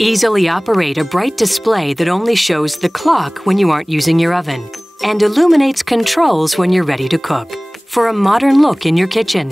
Easily operate a bright display that only shows the clock when you aren't using your oven and illuminates controls when you're ready to cook for a modern look in your kitchen.